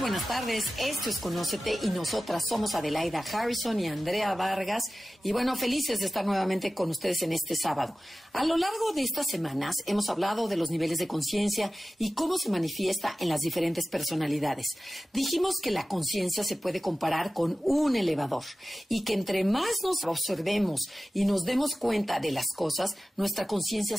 Buenas tardes, esto es Conócete y nosotras somos Adelaida Harrison y Andrea Vargas y bueno, felices de estar nuevamente con ustedes en este sábado. A lo largo de estas semanas hemos hablado de los niveles de conciencia y cómo se manifiesta en las diferentes personalidades. Dijimos que la conciencia se puede comparar con un elevador y que entre más nos observemos y nos demos cuenta de las cosas, nuestra conciencia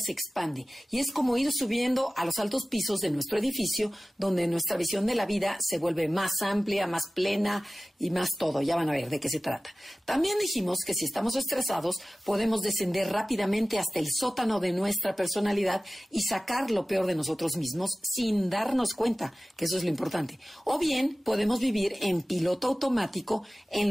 se expande y es como ir subiendo a los altos pisos de nuestro edificio donde nuestra visión de la vida se vuelve más amplia, más plena y más todo. Ya van a ver de qué se trata. También dijimos que si estamos estresados, podemos descender rápidamente hasta el sótano de nuestra personalidad y sacar lo peor de nosotros mismos sin darnos cuenta, que eso es lo importante. O bien podemos vivir en piloto automático en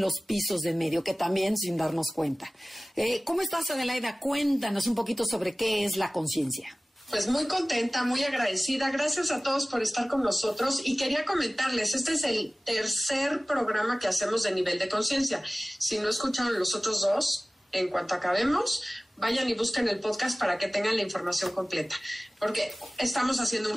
los pisos de medio, que también sin darnos cuenta. Eh, ¿Cómo estás, Adelaida? Cuéntanos un poquito sobre qué es la conciencia. Pues muy contenta, muy agradecida. Gracias a todos por estar con nosotros. Y quería comentarles, este es el tercer programa que hacemos de nivel de conciencia. Si no escucharon los otros dos, en cuanto acabemos, vayan y busquen el podcast para que tengan la información completa. Porque estamos haciendo un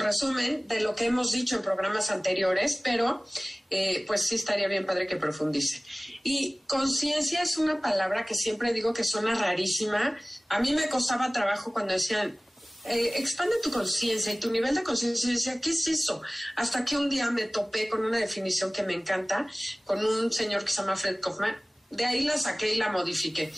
resumen de lo que hemos dicho en programas anteriores, pero eh, pues sí estaría bien padre que profundice. Y conciencia es una palabra que siempre digo que suena rarísima. A mí me costaba trabajo cuando decían, eh, expande tu conciencia y tu nivel de conciencia. Y decía, ¿qué es eso? Hasta que un día me topé con una definición que me encanta, con un señor que se llama Fred Kaufman. De ahí la saqué y la modifiqué.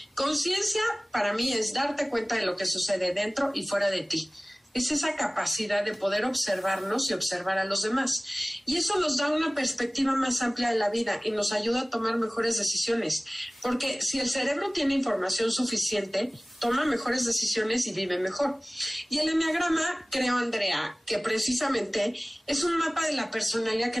Conciencia para mí es darte cuenta de lo que sucede dentro y fuera de ti es esa capacidad de poder observarnos y observar a los demás. Y eso nos da una perspectiva más amplia de la vida y nos ayuda a tomar mejores decisiones. Porque si el cerebro tiene información suficiente, toma mejores decisiones y vive mejor. Y el enneagrama, creo, Andrea, que precisamente es un mapa de la personalidad que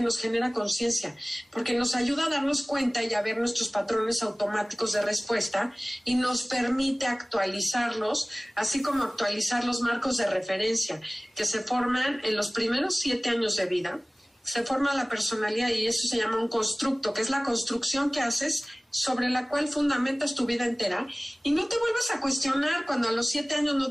nos genera conciencia, porque nos ayuda a darnos cuenta y a ver nuestros patrones automáticos de respuesta y nos permite actualizarlos, así como actualizar los marcos de referencia que se forman en los primeros siete años de vida se forma la personalidad y eso se llama un constructo, que es la construcción que haces sobre la cual fundamentas tu vida entera y no te vuelvas a cuestionar cuando a los siete años no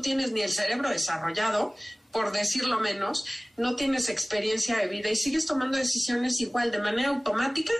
tienes ni el cerebro desarrollado, por decirlo menos, no tienes experiencia de vida y sigues tomando decisiones igual de manera automática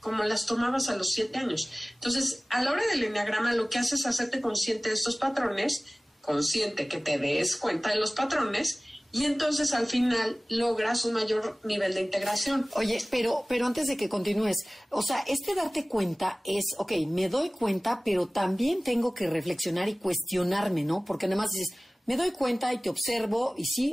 como las tomabas a los siete años. Entonces, a la hora del enneagrama, lo que haces es hacerte consciente de estos patrones, consciente que te des cuenta de los patrones y entonces al final logras un mayor nivel de integración. Oye, pero, pero antes de que continúes, o sea, este darte cuenta es, ok, me doy cuenta, pero también tengo que reflexionar y cuestionarme, ¿no? Porque además dices, me doy cuenta y te observo, y sí,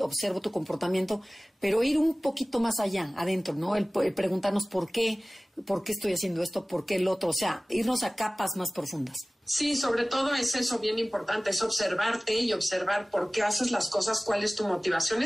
observo tu comportamiento, pero ir un poquito más allá, adentro, ¿no? El preguntarnos por qué, por qué estoy haciendo esto, por qué el otro, o sea, irnos a capas más profundas. Sí, sobre todo es eso bien importante, es observarte y observar por qué haces las cosas, cuál es tu motivación.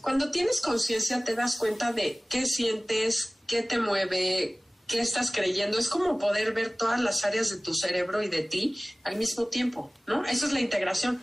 cuando tienes conciencia te das cuenta de qué sientes, qué te mueve, qué estás creyendo. Es como poder ver todas las áreas de tu cerebro y de ti al mismo tiempo, ¿no? Esa es la integración.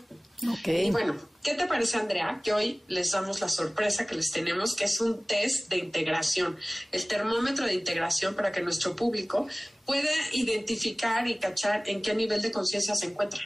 Ok. Y bueno, ¿qué te parece, Andrea? Que hoy les damos la sorpresa que les tenemos, que es un test de integración, el termómetro de integración para que nuestro público pueda identificar y cachar en qué nivel de conciencia se encuentra.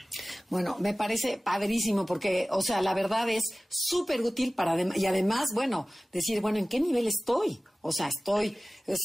Bueno, me parece padrísimo porque, o sea, la verdad es súper útil para, y además, bueno, decir, bueno, ¿en qué nivel estoy? O sea, estoy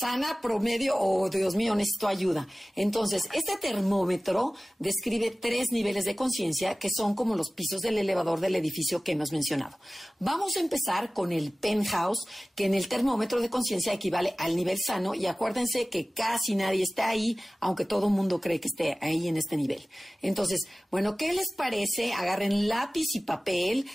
sana, promedio o, Dios mío, necesito ayuda. Entonces, este termómetro describe tres niveles de conciencia que son como los pisos del elevador del edificio que hemos mencionado. Vamos a empezar con el penthouse, que en el termómetro de conciencia equivale al nivel sano y acuérdense que casi nadie está ahí, aunque todo el mundo cree que esté ahí en este nivel. Entonces, bueno, ¿qué les parece? Agarren lápiz y papel,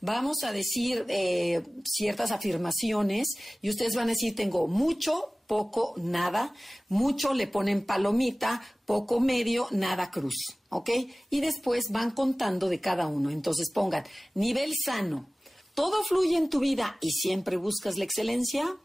vamos a decir eh, ciertas afirmaciones y ustedes van a decir, tengo mucho, poco, nada, mucho le ponen palomita, poco, medio, nada, cruz, ¿ok? Y después van contando de cada uno. Entonces pongan nivel sano, ¿Todo fluye en tu vida y siempre buscas la excelencia?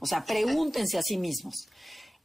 O sea, pregúntense a sí mismos.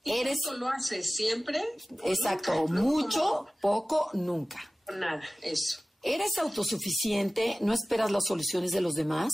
¿Eres lo haces siempre? Exacto, mucho, poco, nunca. Nada, eso. ¿Eres autosuficiente? ¿No esperas las soluciones de los demás?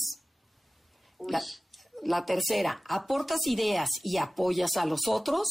La, la, tercera, ¿aportas ideas y apoyas a los otros?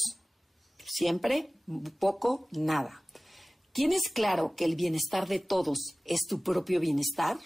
Siempre, poco, nada. ¿Tienes claro que el bienestar de todos es tu propio bienestar?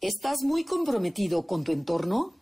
¿Estás muy comprometido con tu entorno?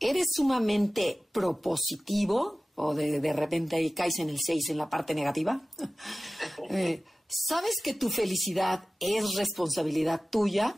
¿Eres sumamente propositivo? ¿O de, de repente caes en el 6 en la parte negativa? eh, ¿Sabes que tu felicidad es responsabilidad tuya?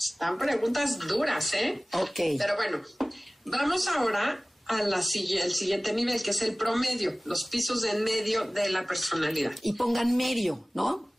Están preguntas duras, ¿eh? Ok. Pero bueno, vamos ahora al siguiente nivel, que es el promedio, los pisos de medio de la personalidad. Y pongan medio, ¿no?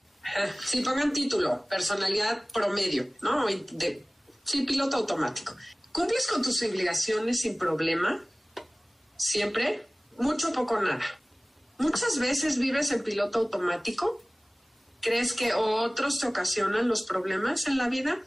Sí, pongan título, personalidad promedio, ¿no? De, sí, piloto automático. ¿Cumples con tus obligaciones sin problema? Siempre, mucho, poco, nada. Muchas veces vives en piloto automático ¿Crees que otros te ocasionan los problemas en la vida?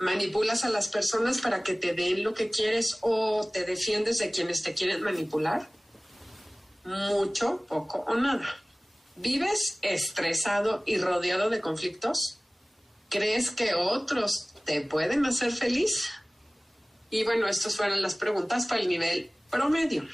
¿Manipulas a las personas para que te den lo que quieres o te defiendes de quienes te quieren manipular? Mucho, poco o nada. ¿Vives estresado y rodeado de conflictos? ¿Crees que otros te pueden hacer feliz? Y bueno, estas fueron las preguntas para el nivel promedio.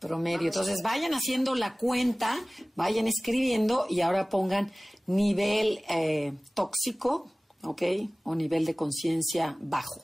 Promedio. Entonces vayan haciendo la cuenta, vayan escribiendo y ahora pongan nivel eh, tóxico, ¿ok? O nivel de conciencia bajo.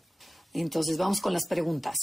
Entonces vamos con las preguntas.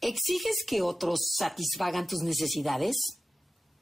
¿Exiges que otros satisfagan tus necesidades?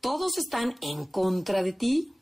¿Todos están en contra de ti?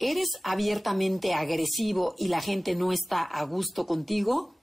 ¿Eres abiertamente agresivo y la gente no está a gusto contigo?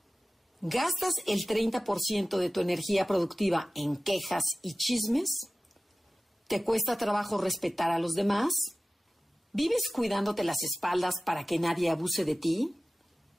¿Gastas el 30% de tu energía productiva en quejas y chismes? ¿Te cuesta trabajo respetar a los demás? ¿Vives cuidándote las espaldas para que nadie abuse de ti?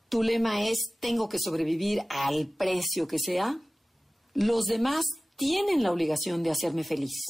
¿Tu lema es tengo que sobrevivir al precio que sea? Los demás tienen la obligación de hacerme feliz.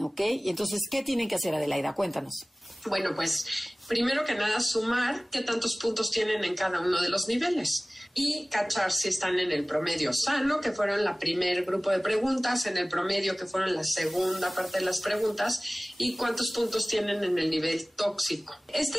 ¿Ok? Y entonces, ¿qué tienen que hacer, Adelaida? Cuéntanos. Bueno, pues primero que nada, sumar qué tantos puntos tienen en cada uno de los niveles y cachar si están en el promedio sano, que fueron la primer grupo de preguntas, en el promedio, que fueron la segunda parte de las preguntas, y cuántos puntos tienen en el nivel tóxico. Este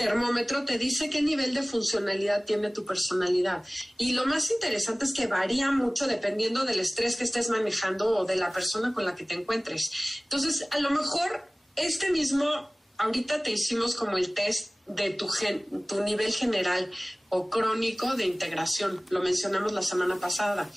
termómetro te dice qué nivel de funcionalidad tiene tu personalidad. Y lo más interesante es que varía mucho dependiendo del estrés que estés manejando o de la persona con la que te encuentres. Entonces, a lo mejor este mismo, ahorita te hicimos como el test de tu, gen, tu nivel general, o crónico de integración. Lo mencionamos la semana pasada.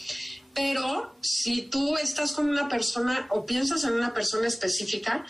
Pero si tú estás con una persona o piensas en una persona específica,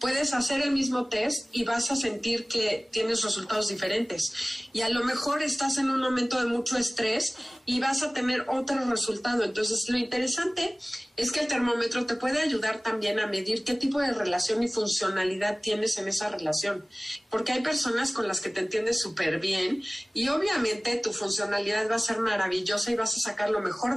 puedes hacer el mismo test y vas a sentir que tienes resultados diferentes. Y a lo mejor estás en un momento de mucho estrés y vas a tener otro resultado. Entonces, lo interesante es que el termómetro te puede ayudar también a medir qué tipo de relación y funcionalidad tienes en esa relación. Porque hay personas con las que te entiendes súper bien y obviamente tu funcionalidad va a ser maravillosa y vas a sacar lo mejor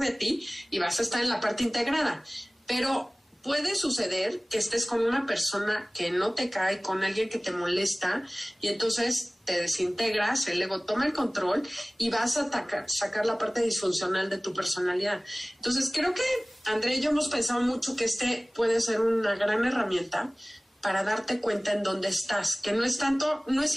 de ti y vas a estar en la parte integrada. Pero puede suceder que estés con una persona que no te cae, con alguien que te molesta, y entonces te desintegras, el ego toma el control y vas a sacar la parte disfuncional de tu personalidad. Entonces creo que André y yo hemos pensado mucho que este puede ser una gran herramienta para darte cuenta en dónde estás, que no es tanto, no es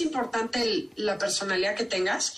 importante la personalidad que tengas,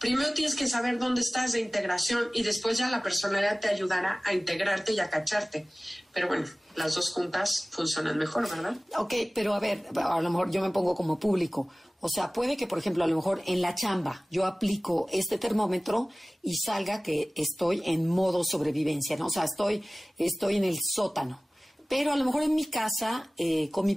primero tienes que saber dónde estás de integración y después ya la personalidad te ayudará a integrarte y a cacharte. Pero bueno, las dos juntas funcionan mejor, ¿verdad? Ok, pero a ver, a lo mejor yo me pongo como público. O sea, puede que, por ejemplo, a lo mejor en la chamba yo aplico este termómetro y salga que estoy en modo sobrevivencia, ¿no? O sea, estoy, estoy en el sótano. Pero a lo mejor en mi casa, eh, con mi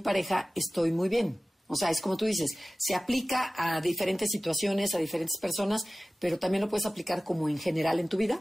pareja, estoy muy bien. O sea, es como tú dices, se aplica a diferentes situaciones, a diferentes personas, pero también lo puedes aplicar como en general en tu vida.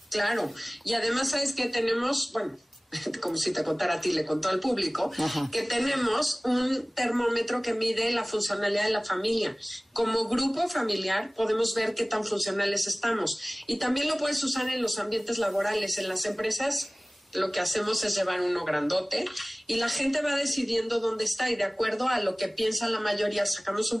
Claro, y además sabes que tenemos, bueno, como si te contara a ti, le contó al público, que tenemos un termómetro que mide la funcionalidad de la familia. Como grupo familiar podemos ver qué tan funcionales estamos. Y también lo puedes usar en los ambientes laborales, en las empresas lo que hacemos es llevar uno grandote y la gente va decidiendo dónde está y de acuerdo a lo que piensa la mayoría sacamos un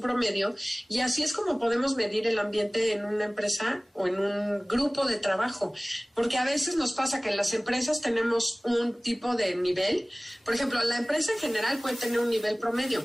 promedio y así es como podemos medir el ambiente en una empresa o en un grupo de trabajo, porque a veces nos pasa que en las empresas tenemos un tipo de nivel, por ejemplo, la empresa en general puede tener un nivel promedio.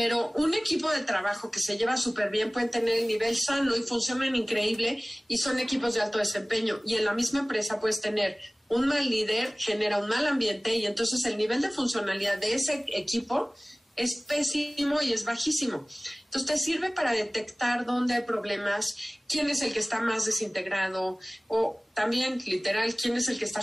Pero un equipo de trabajo que se lleva súper bien puede tener el nivel sano y funcionan increíble y son equipos de alto desempeño. Y en la misma empresa puedes tener un mal líder genera un mal ambiente y entonces el nivel de funcionalidad de ese equipo es pésimo y es bajísimo. Entonces te sirve para detectar dónde hay problemas, quién es el que está más desintegrado o también literal quién es el que está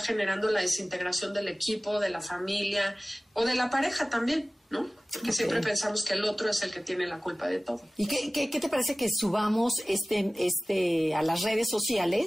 generando la desintegración del equipo, de la familia o de la pareja también, ¿no? Porque siempre pensamos que el otro es el que tiene la culpa de todo. ¿Y qué, qué, te parece que subamos este, este a las redes sociales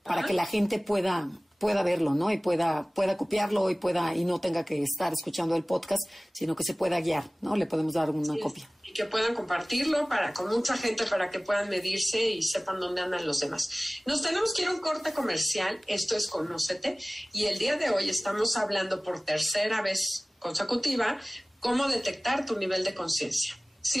para que la gente pueda pueda verlo, ¿no? Y pueda, pueda copiarlo y pueda, y no tenga que estar escuchando el podcast, sino que se pueda guiar, ¿no? Le podemos dar una copia. Y que puedan compartirlo para, con mucha gente para que puedan medirse y sepan dónde andan los demás. Nos tenemos que ir a un corte comercial, esto es Conócete, y el día de hoy estamos hablando por tercera vez consecutiva cómo detectar tu nivel de conciencia. Si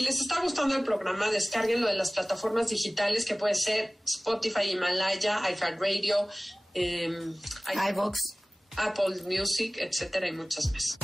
les está gustando el programa, descarguenlo de las plataformas digitales que puede ser Spotify, Himalaya, iHeartRadio, eh, iVox, Apple Music, etcétera, y muchas más.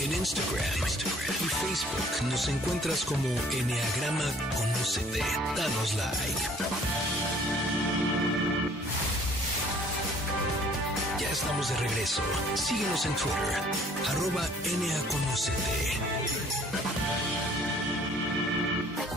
En Instagram, Instagram y Facebook nos encuentras como Enneagrama Conocete. Danos like. Estamos de regreso. Síguenos en Twitter, arroba Conocete.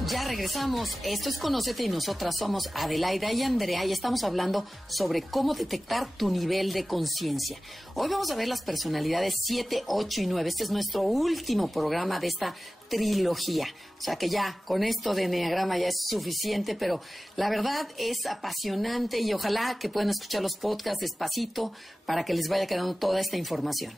Ya regresamos. Esto es Conocete y nosotras somos Adelaida y Andrea y estamos hablando sobre cómo detectar tu nivel de conciencia. Hoy vamos a ver las personalidades 7, 8 y 9. Este es nuestro último programa de esta trilogía. O sea que ya con esto de Enneagrama ya es suficiente, pero la verdad es apasionante y ojalá que puedan escuchar los podcasts despacito para que les vaya quedando toda esta información.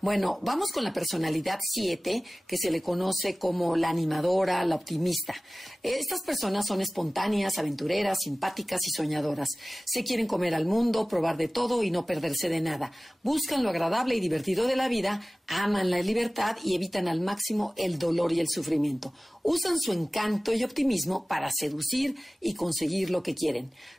Bueno, vamos con la personalidad 7, que se le conoce como la animadora, la optimista. Estas personas son espontáneas, aventureras, simpáticas y soñadoras. Se quieren comer al mundo, probar de todo y no perderse de nada. Buscan lo agradable y divertido de la vida, aman la libertad y evitan al máximo el dolor y el sufrimiento. Usan su encanto y optimismo para seducir y conseguir lo que quieren.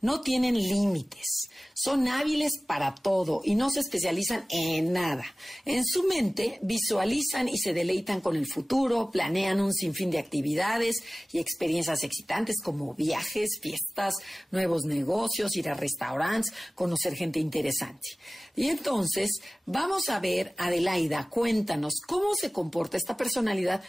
No tienen límites. Son hábiles para todo y no se especializan en nada. En su mente visualizan y se deleitan con el futuro, planean un sinfín de actividades y experiencias excitantes como viajes, fiestas, nuevos negocios, ir a restaurantes, conocer gente interesante. Y entonces vamos a ver, Adelaida, cuéntanos cómo se comporta esta personalidad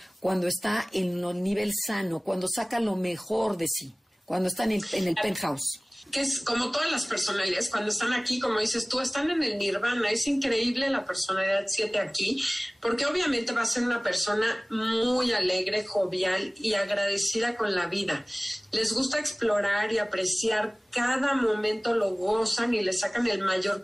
cuando está en un nivel sano, cuando saca lo mejor de sí, cuando está en el, en el penthouse que es como todas las personalidades, cuando están aquí, como dices tú, están en el nirvana. Es increíble la personalidad 7 aquí, porque obviamente va a ser una persona muy alegre, jovial y agradecida con la vida. Les gusta explorar y apreciar cada momento, lo gozan y le sacan el mayor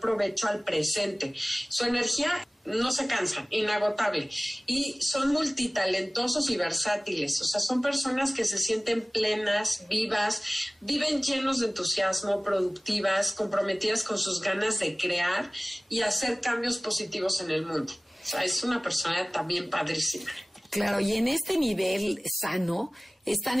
provecho al presente. Su energía no se cansan, inagotable. Y son multitalentosos y versátiles, o sea, son personas que se sienten plenas, vivas, viven llenos de entusiasmo, productivas, comprometidas con sus ganas de crear y hacer cambios positivos en el mundo. O sea, es una persona también padrísima. Claro, y en este nivel sano, están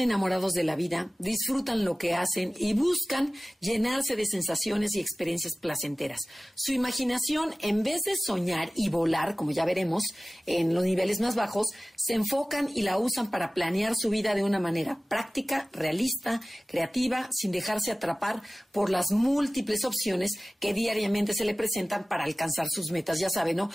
enamorados de la vida, disfrutan lo que hacen y buscan llenarse de sensaciones y experiencias placenteras. Su imaginación, en vez de soñar y volar, como ya veremos, en los niveles más bajos, se enfocan y la usan para planear su vida de una manera práctica, realista, creativa, sin dejarse atrapar por las múltiples opciones que diariamente se le presentan para alcanzar sus metas. Ya saben, ¿no?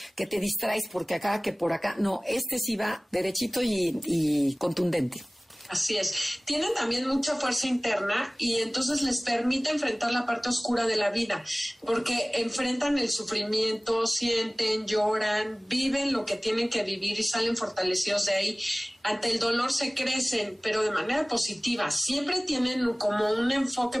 Que te distraes porque acá, que por acá. No, este sí va derechito y, y contundente. Así es. Tienen también mucha fuerza interna y entonces les permite enfrentar la parte oscura de la vida, porque enfrentan el sufrimiento, sienten, lloran, viven lo que tienen que vivir y salen fortalecidos de ahí. Ante el dolor se crecen, pero de manera positiva. Siempre tienen como un enfoque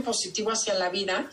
positivo hacia la vida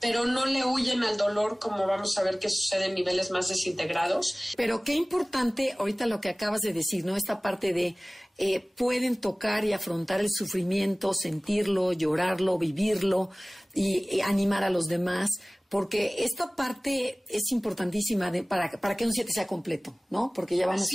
pero no le huyen al dolor como vamos a ver que sucede en niveles más desintegrados. Pero qué importante ahorita lo que acabas de decir, ¿no? Esta parte de eh, pueden tocar y afrontar el sufrimiento, sentirlo, llorarlo, vivirlo y, animar a los demás, porque esta parte es importantísima para, para que un 7 sea completo, ¿no? Porque ya vamos,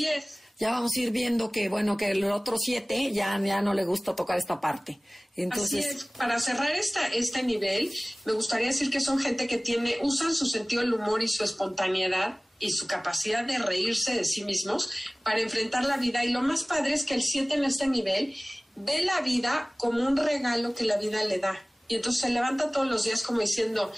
ya vamos a ir viendo que, bueno, que el otro 7 ya, ya no le gusta tocar esta parte. Entonces. Para cerrar esta, este nivel, me gustaría decir que son gente que tiene, usan su sentido del humor y su espontaneidad y su capacidad de reírse de sí mismos para enfrentar la vida. Y lo más padre es que el 7 en este nivel ve la vida como un regalo que la vida le da. Y entonces se levanta todos los días como diciendo,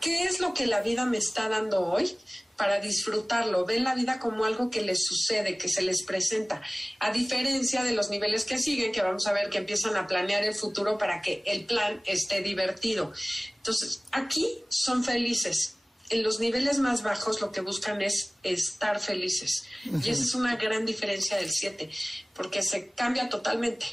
¿qué es lo que la vida me está dando hoy? Para disfrutarlo, ven la vida como algo que les sucede, que se les presenta, a diferencia de los niveles que siguen, que vamos a ver que empiezan a planear el futuro para que el plan esté divertido. Entonces, aquí son felices, en los niveles más bajos lo que buscan es estar felices. Y esa es una gran diferencia del 7, porque se cambia totalmente.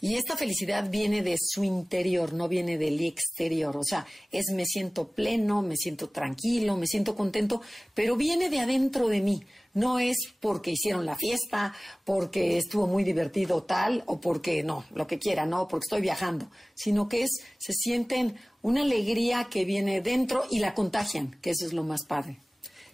Y esta felicidad viene de su interior, no viene del exterior. O sea, es me siento pleno, me siento tranquilo, me siento contento, pero viene de adentro de mí. No es porque hicieron la fiesta, porque estuvo muy divertido tal, o porque no, lo que quiera, no, porque estoy viajando, sino que es, se sienten una alegría que viene dentro y la contagian, que eso es lo más padre.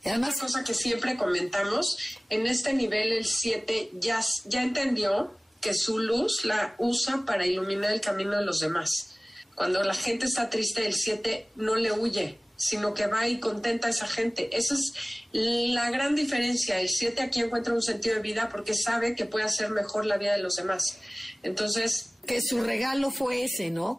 Además, cosa que siempre comentamos, en este nivel el 7 ya, ya entendió que su luz la usa para iluminar el camino de los demás. Cuando la gente está triste, el 7 no le huye, sino que va y contenta a esa gente. Esa es la gran diferencia. El 7 aquí encuentra un sentido de vida porque sabe que puede hacer mejor la vida de los demás. Entonces... Que su regalo fue ese, ¿no?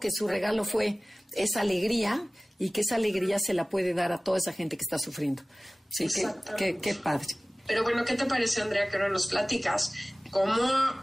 Que su regalo fue esa alegría y que esa alegría se la puede dar a toda esa gente que está sufriendo. Sí, qué, qué, padre. Pero bueno, ¿qué te parece, Andrea, que ahora nos platicas cómo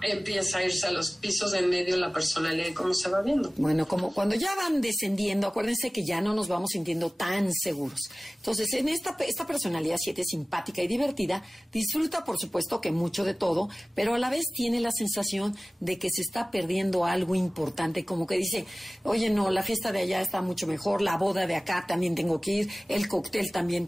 empieza a irse a los pisos de en medio la personalidad y cómo se va viendo. Bueno, como cuando ya van descendiendo, acuérdense que ya no nos vamos sintiendo tan seguros. Entonces, en esta, esta personalidad 7 simpática y divertida, disfruta, por supuesto, que mucho de todo, pero a la vez tiene la sensación de que se está perdiendo algo importante, como que dice, oye, no, la fiesta de allá está mucho mejor, la boda de acá también tengo que ir, el cóctel también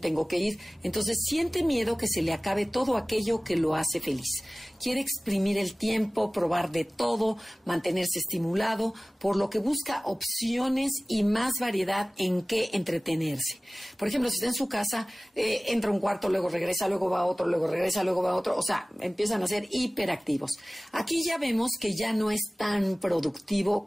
tengo que ir. Entonces, siente miedo que se le acabe todo aquello que lo hace feliz quiere exprimir el tiempo, probar de todo, mantenerse estimulado, por lo que busca opciones y más variedad en qué entretenerse. Por ejemplo, si está en su casa, eh, entra un cuarto, luego regresa, luego va a otro, luego regresa, luego va a otro, o sea, empiezan a ser hiperactivos. Aquí ya vemos que ya no es tan productivo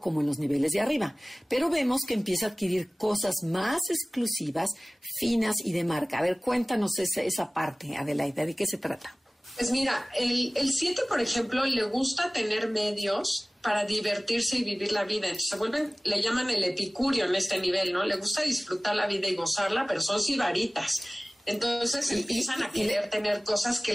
como en los niveles de arriba, pero vemos que empieza a adquirir cosas más exclusivas, finas y de marca. A ver, cuéntanos esa, esa parte, Adelaida, ¿de qué se trata? Pues mira, el 7, por ejemplo, le gusta tener medios para divertirse y vivir la vida. Entonces se vuelven, le llaman el epicurio en este nivel, ¿no? Le gusta disfrutar la vida y gozarla, pero son sibaritas. Entonces empiezan a querer tener cosas que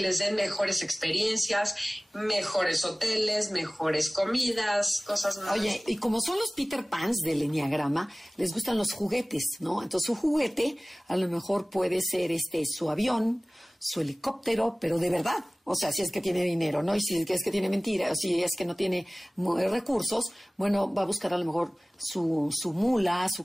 les den mejores experiencias, mejores hoteles, mejores comidas, cosas más. Oye, y como son los Peter Pans del Enneagrama, les gustan los juguetes, ¿no? Entonces su juguete a lo mejor puede ser este su avión, su helicóptero, pero de verdad. O sea, si es que tiene dinero, ¿no? Y si es que tiene mentira, o si es que no tiene recursos, bueno, va a buscar a lo mejor su, su mula, su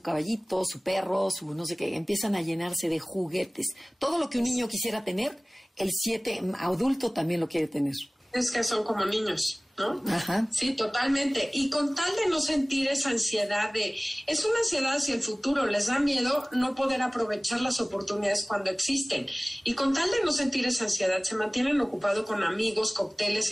caballito, su perro, su no sé qué. Empiezan a llenarse de juguetes. Todo lo que un niño quisiera tener, el siete adulto también lo quiere tener. Es que son como niños. ¿no? Ajá. Sí, totalmente. Y con tal de no sentir esa ansiedad de, es una ansiedad hacia el futuro, les da miedo no poder aprovechar las oportunidades cuando existen. Y con tal de no sentir esa ansiedad, se mantienen ocupados con amigos, cócteles,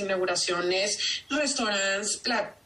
inauguraciones, restaurantes,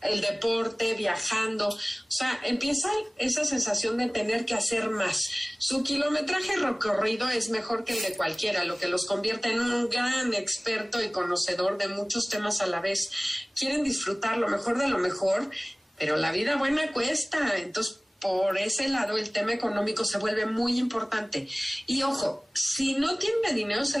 el deporte, viajando. O sea, empieza esa sensación de tener que hacer más. Su kilometraje recorrido es mejor que el de cualquiera, lo que los convierte en un gran experto y conocedor de muchos temas a la vez. Quieren disfrutar lo mejor de lo mejor, pero la vida buena cuesta. Entonces, por ese lado el tema económico se vuelve muy importante. Y ojo, si no tienen dinero se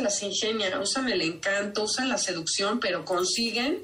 las ingenian, usan el encanto, usan la seducción, pero consiguen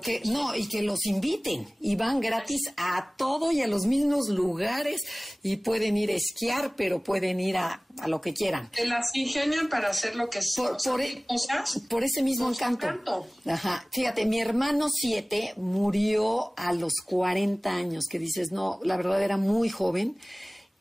que, no, y que los inviten y van gratis a todo y a los mismos lugares y pueden ir a esquiar, pero pueden ir a, lo que quieran. Se las ingenian para hacer lo que por, por, e, por ese mismo encanto. Ajá. Fíjate, mi hermano siete murió a los 40 años, que dices, no, la verdad era muy joven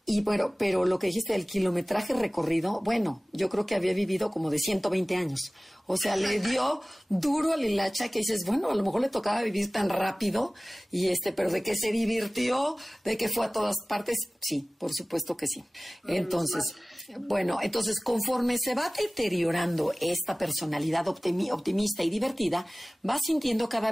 Y bueno, pero lo que dijiste del kilometraje recorrido, bueno, yo creo que había vivido como de 120 años. O sea, le dio duro a Lilacha que dices, bueno, a lo mejor le tocaba vivir tan rápido y este, pero de que se divirtió, de que fue a todas partes, sí, por supuesto que sí. Entonces, bueno, entonces conforme se va deteriorando esta personalidad optimista y divertida, va sintiendo cada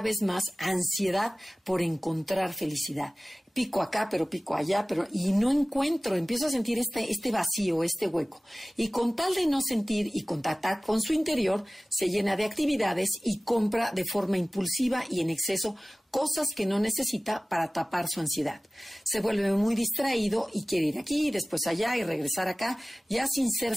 vez más ansiedad por encontrar felicidad pico acá, pero pico allá, pero y no encuentro, empiezo a sentir este, este vacío, este hueco. Y con tal de no sentir y contactar con su interior, se llena de actividades y compra de forma impulsiva y en exceso cosas que no necesita para tapar su ansiedad. Se vuelve muy distraído y quiere ir aquí, después allá y regresar acá, ya sin ser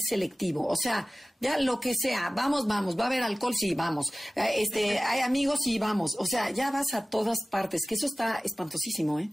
selectivo. O sea, ya lo que sea, vamos, vamos, va a haber alcohol, sí, vamos. Eh, este, hay amigos, sí, vamos. O sea, ya vas a todas partes, que eso está espantosísimo, ¿eh?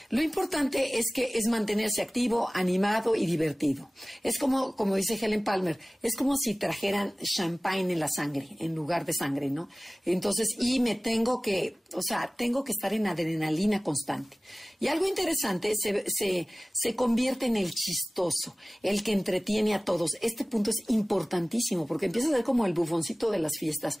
Lo importante es que es mantenerse activo, animado y divertido. Es como, como dice Helen Palmer, es como si trajeran champagne en la sangre, en lugar de sangre, ¿no? Entonces, y me tengo que, o sea, tengo que estar en adrenalina constante. Y algo interesante, se, se, se convierte en el chistoso, el que entretiene a todos. Este punto es importantísimo porque empieza a ser como el bufoncito de las fiestas.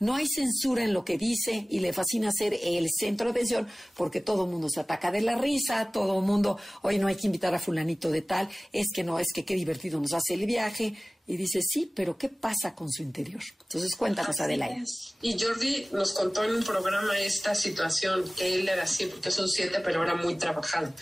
No hay censura en lo que dice y le fascina ser el centro de atención porque todo el mundo se ataca de la risa, todo el mundo, hoy no hay que invitar a fulanito de tal, es que no, es que qué divertido nos hace el viaje. Y dice, sí, pero ¿qué pasa con su interior? Entonces cuéntanos, Adelaide. Y Jordi nos contó en un programa esta situación, que él era así, porque son siete, pero era muy trabajado.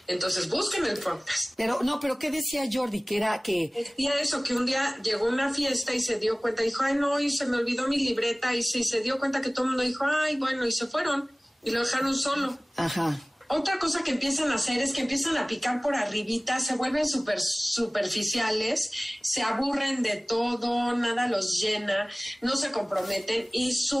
Entonces busquen el podcast. Pero, no, pero ¿qué decía Jordi? Que era que... Decía eso, que un día llegó a una fiesta y se dio cuenta, dijo, ay, no, y se me olvidó mi libreta, y se, y se dio cuenta que todo el mundo dijo, ay, bueno, y se fueron, y lo dejaron solo. Ajá. Otra cosa que empiezan a hacer es que empiezan a picar por arribita, se vuelven super, superficiales, se aburren de todo, nada los llena, no se comprometen y su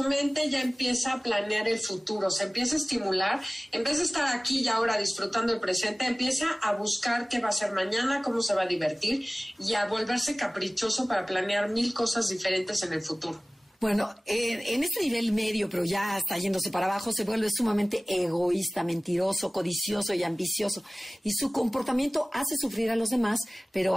mente ya empieza a planear el futuro, se empieza a estimular, en vez de estar aquí y ahora disfrutando el presente, empieza a buscar qué va a ser mañana, cómo se va a divertir y a volverse caprichoso para planear mil cosas diferentes en el futuro. Bueno, en este nivel medio, pero ya está yéndose para abajo, se vuelve sumamente egoísta, mentiroso, codicioso y ambicioso. Y su comportamiento hace sufrir a los demás, pero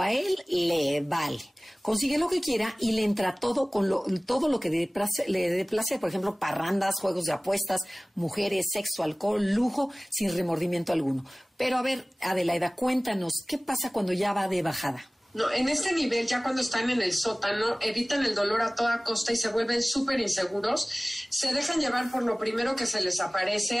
a él le vale. Consigue lo que quiera y le entra todo con lo, todo lo que le dé placer. Por ejemplo, parrandas, juegos de apuestas, mujeres, sexo, alcohol, lujo, sin remordimiento alguno. Pero a ver, Adelaida, cuéntanos, ¿qué pasa cuando ya va de bajada? No, en este nivel, ya cuando están en el sótano, evitan el dolor a toda costa y se vuelven súper inseguros. Se dejan llevar por lo primero que se les aparece,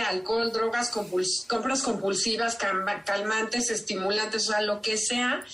alcohol, drogas, compras compulsivas, calmantes, estimulantes, o sea, lo que sea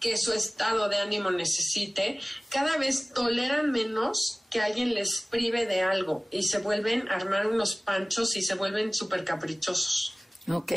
que su estado de ánimo necesite. Cada vez toleran menos que alguien les prive de algo y se vuelven a armar unos panchos y se vuelven súper caprichosos. Ok,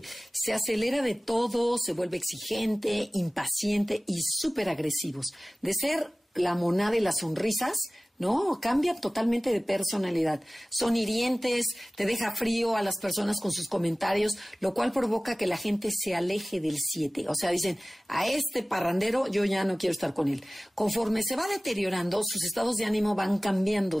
se acelera de todo, se vuelve exigente, impaciente y súper agresivos. De ser la monada y las sonrisas, no, cambia totalmente de personalidad. Son hirientes, te deja frío a las personas con sus comentarios, lo cual provoca que la gente se aleje del siete. O sea, dicen, a este parrandero yo ya no quiero estar con él. Conforme se va deteriorando, sus estados de ánimo van cambiando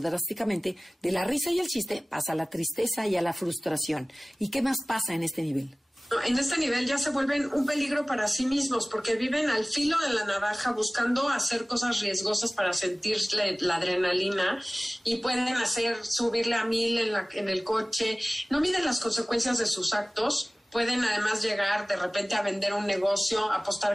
drásticamente. De la risa y el chiste pasa a la tristeza y a la frustración. ¿Y qué más pasa en este nivel? En este nivel ya se vuelven un peligro para sí mismos porque viven al filo de la navaja buscando hacer cosas riesgosas para sentir la, adrenalina y pueden hacer subirle a mil en, la, en el coche. No miden las consecuencias de sus actos. Pueden además llegar de repente a vender un negocio, apostar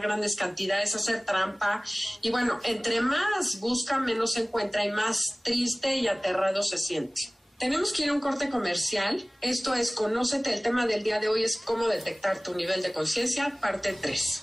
grandes cantidades, hacer trampa. Y bueno, entre más busca, menos encuentra y más triste y aterrado se siente. Tenemos que ir a un corte comercial. Esto es Conócete. El tema del día de hoy es cómo detectar tu nivel de conciencia, parte 3.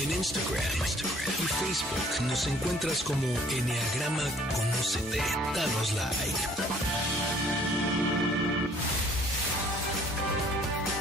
En Instagram, y Facebook nos encuentras como Enneagrama Conócete. Danos like.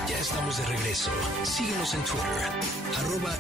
Ya estamos de regreso. Síguenos en Twitter, arroba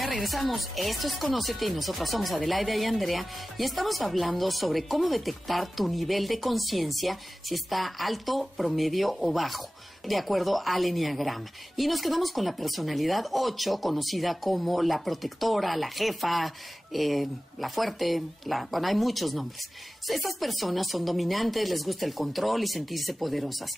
ya regresamos. Esto es Conócete y nosotros somos Adelaida y Andrea y estamos hablando sobre cómo detectar tu nivel de conciencia, si está alto, promedio o bajo, de acuerdo al Enneagrama. Y nos quedamos con la personalidad 8, conocida como la protectora, la jefa, eh, la fuerte, la, bueno, hay muchos nombres. Estas personas son dominantes, les gusta el control y sentirse poderosas.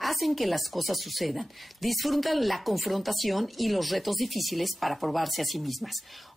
Hacen que las cosas sucedan. Disfrutan la confrontación y los retos difíciles para probarse a sí mismas.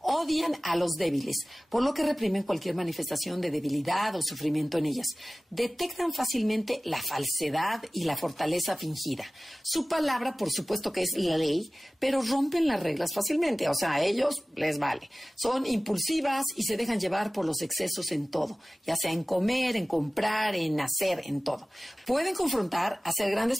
Odian a los débiles, por lo que reprimen cualquier manifestación de debilidad o sufrimiento en ellas. Detectan fácilmente la falsedad y la fortaleza fingida. Su palabra, por supuesto que es la ley, pero rompen las reglas fácilmente. O sea, a ellos les vale. Son impulsivas y se dejan llevar por los excesos en todo, ya sea en comer, en comprar, en hacer, en todo. Pueden confrontar, hacer grandes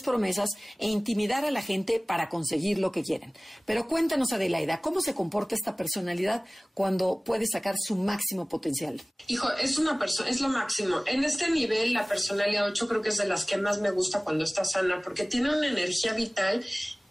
promesas e intimidar a la gente para conseguir lo que quieren. Pero cuéntanos, Adelaida, ¿cómo se comporta esta personalidad cuando puede sacar su máximo potencial? Hijo, es una persona, es lo máximo. En este nivel, la personalidad 8 creo que es de las que más me gusta cuando está sana, porque tiene una energía vital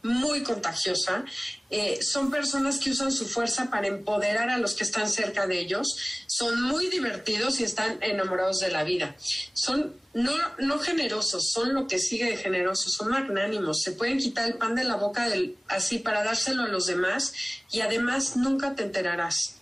muy contagiosa. Eh, son personas que usan su fuerza para empoderar a los que están cerca de ellos. Son muy divertidos y están enamorados de la vida. Son no, no generosos, son lo que sigue de generosos, son magnánimos. Se pueden quitar el pan de la boca así para dárselo a los demás y además nunca te enterarás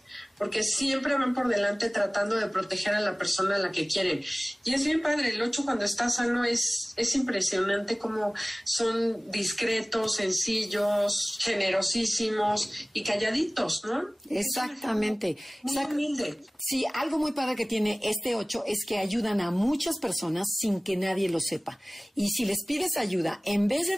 porque siempre van por delante tratando de proteger a la persona a la que quieren. Y es bien padre, el 8 cuando está sano es, es impresionante como son discretos, sencillos, generosísimos y calladitos, ¿no? Exactamente. Muy humilde. Sí, algo muy padre que tiene este 8 es que ayudan a muchas personas sin que nadie lo sepa. Y si les pides ayuda, en vez de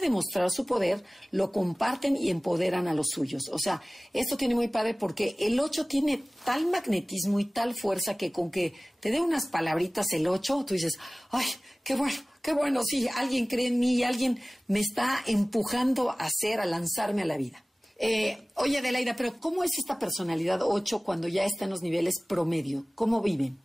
demostrar su poder, lo comparten y empoderan a los suyos. O sea, esto tiene muy padre porque el 8 tiene tal magnetismo y tal fuerza que con que te dé unas palabritas el 8, tú dices, ay, qué bueno, qué bueno, sí, alguien cree en mí y alguien me está empujando a hacer, a lanzarme a la vida. Eh, oye, Adelaida, pero ¿cómo es esta personalidad 8 cuando ya está en los niveles promedio? ¿Cómo viven?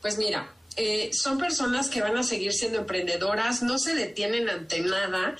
Pues mira, eh, son personas que van a seguir siendo emprendedoras, no se detienen ante nada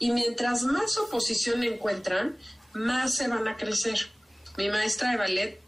y mientras más oposición encuentran, más se van a crecer. Mi maestra de ballet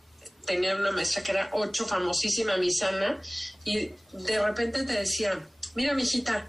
tenía una maestra que era 8, famosísima, Misana, y de repente te decía, mira, mijita,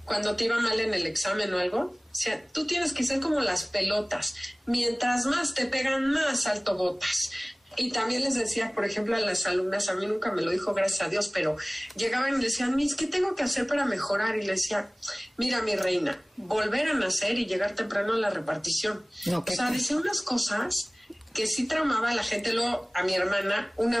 cuando te iba mal en el examen o algo, o sea, tú tienes que ser como las pelotas. Mientras más te pegan, más alto botas. Y también les decía, por ejemplo, a las alumnas, a mí nunca me lo dijo, gracias a Dios, pero llegaban y le decían, Miss, ¿qué tengo que hacer para mejorar? Y le decía, mira, mi reina, volver a nacer y llegar temprano a la repartición. No, o ¿qué sea, decía unas cosas que sí traumaba a la gente. Luego, a mi hermana, una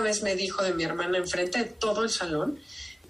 vez me dijo de mi hermana enfrente de todo el salón,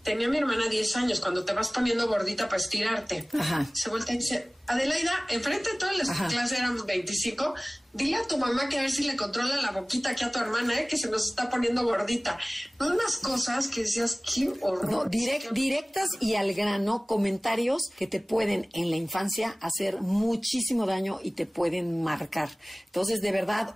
tenía mi hermana 10 años, cuando te vas poniendo gordita para estirarte. Ajá. Se vuelve y dice, Adelaida, enfrente de toda la Ajá. clase éramos 25, dile a tu mamá que a ver si le controla la boquita aquí a tu hermana, ¿eh? que se nos está poniendo gordita. No unas cosas que decías, qué horror. No, direct- directas y al grano, comentarios que te pueden en la infancia hacer muchísimo daño y te pueden marcar. Entonces, de verdad,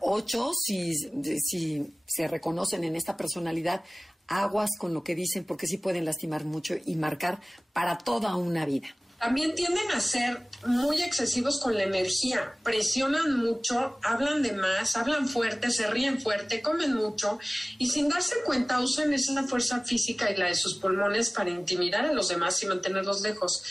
ocho, si, si se reconocen en esta personalidad, aguas con lo que dicen porque sí pueden lastimar mucho y marcar para toda una vida. También tienden a ser muy excesivos con la energía, presionan mucho, hablan de más, hablan fuerte, se ríen fuerte, comen mucho y sin darse cuenta usan esa fuerza física y la de sus pulmones para intimidar a los demás y mantenerlos lejos.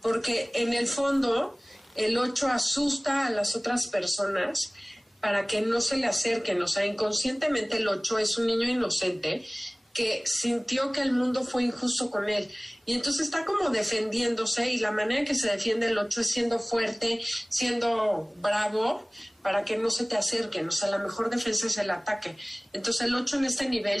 Porque en el fondo el 8 asusta a las otras personas para que no se le acerquen. O sea, inconscientemente el 8 es un niño inocente que sintió que el mundo fue injusto con él. Y entonces está como defendiéndose y la manera en que se defiende el 8 es siendo fuerte, siendo bravo para que no se te acerquen. O sea, la mejor defensa es el ataque. Entonces el 8 en este nivel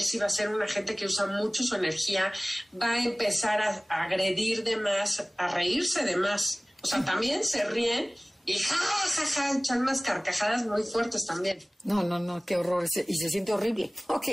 sí va a ser una gente que usa mucho su energía, va a empezar a, a agredir de más, a reírse de más. O sea, también se ríen y echan unas carcajadas muy fuertes también. No, no, no, qué horror. Y se siente horrible. Ok,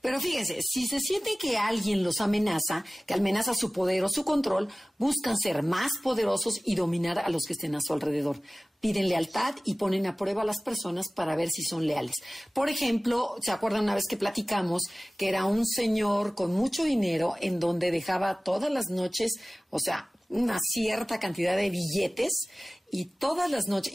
pero fíjense, si se siente que alguien los amenaza, que amenaza su poder o su control, buscan ser más poderosos y dominar a los que estén a su alrededor. Piden lealtad y ponen a prueba a las personas para ver si son leales. Por ejemplo, ¿se acuerdan una vez que platicamos que era un señor con mucho dinero en donde dejaba todas las noches, o sea, una cierta cantidad de billetes y todas las noches,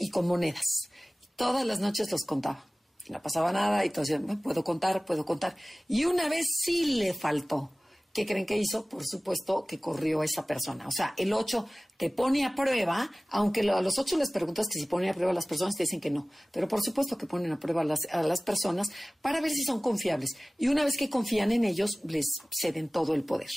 y con monedas, todas las noches los contaba no pasaba nada y "Bueno, puedo contar, puedo contar. Y una vez sí le faltó. ¿Qué creen que hizo? Por supuesto que corrió a esa persona. O sea, el 8 te pone a prueba, aunque a los 8 les preguntas que si pone a prueba a las personas, te dicen que no. Pero por supuesto que ponen a prueba a las, a las personas para ver si son confiables. Y una vez que confían en ellos, les ceden todo el poder.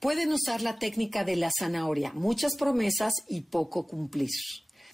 Pueden usar la técnica de la zanahoria, muchas promesas y poco cumplir.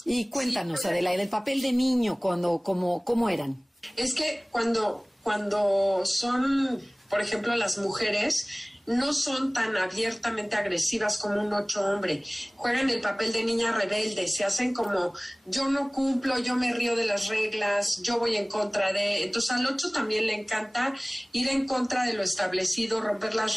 Y cuéntanos, Adela, el papel de niño, cuando, cómo, cómo eran. Es que cuando, cuando son, por ejemplo, las mujeres, no son tan abiertamente agresivas como un ocho hombre. Juegan el papel de niña rebelde, se hacen como yo no cumplo, yo me río de las reglas, yo voy en contra de. Entonces al ocho también le encanta ir en contra de lo establecido, romper las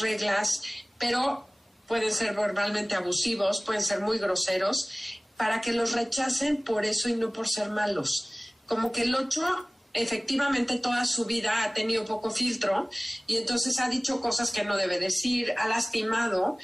reglas, pero pueden ser verbalmente abusivos, pueden ser muy groseros, para que los rechacen por eso y no por ser malos. Como que el ocho efectivamente toda su vida ha tenido poco filtro y entonces ha dicho cosas que no debe decir, ha lastimado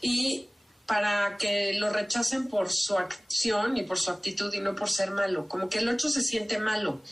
y para que lo rechacen por su acción y por su actitud y no por ser malo, como que el 8 se siente malo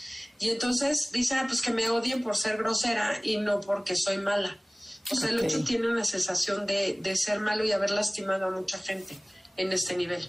y entonces dice, ah, pues que me odien por ser grosera y no porque soy mala. O sea, el 8 tiene una sensación de, de ser malo y haber lastimado a mucha gente en este nivel.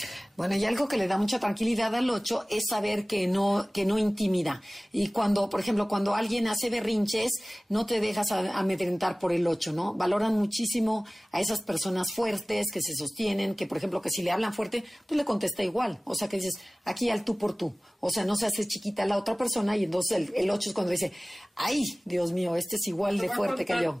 Bueno, y algo que le da mucha tranquilidad al 8 es saber que no, que no intimida. Y cuando, por ejemplo, cuando alguien hace berrinches, no te dejas amedrentar por el 8, ¿no? Valoran muchísimo a esas personas fuertes que se sostienen, que, por ejemplo, que si le hablan fuerte, pues le contesta igual. O sea, que dices, aquí al tú por tú. O sea, no se hace chiquita la otra persona y entonces el, el 8 es cuando dice, ay, Dios mío, este es igual de fuerte que yo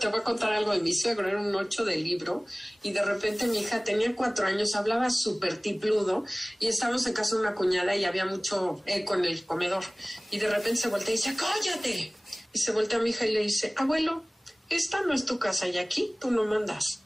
te voy a contar algo de mi suegro, era un ocho de libro, y de repente mi hija tenía cuatro años, hablaba súper tipludo, y estábamos en casa de una cuñada y había mucho eco en el comedor. Y de repente se voltea y dice, cállate. Y se voltea a mi hija y le dice, abuelo, esta no es tu casa y aquí tú no mandas.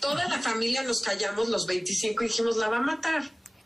Toda la familia nos callamos los 25 y dijimos, la va a matar.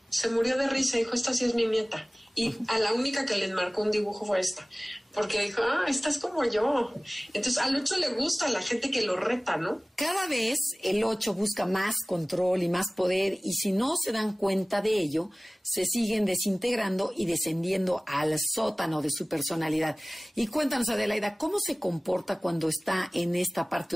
Se murió de risa dijo, esta sí es mi nieta. Y a la única que les marcó un dibujo fue esta porque dijo, ah, estás como yo. Entonces al 8 le gusta la gente que lo reta, ¿no? Cada vez el 8 busca más control y más poder y si no se dan cuenta de ello, se siguen desintegrando y descendiendo al sótano de su personalidad. Y cuéntanos, Adelaida, ¿cómo se comporta cuando está en esta parte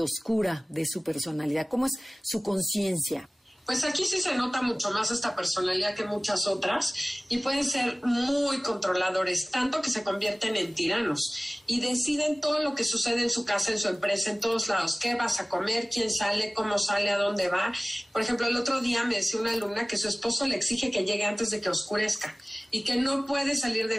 oscura de su personalidad? ¿Cómo es su conciencia? Pues aquí sí se nota mucho más esta personalidad que muchas otras y pueden ser muy controladores, tanto que se convierten en tiranos y deciden todo lo que sucede en su casa, en su empresa, en todos lados. ¿Qué vas a comer? ¿Quién sale? ¿Cómo sale? ¿A dónde va? Por ejemplo, el otro día me decía una alumna que su esposo le exige que llegue antes de que oscurezca y que no puede salir de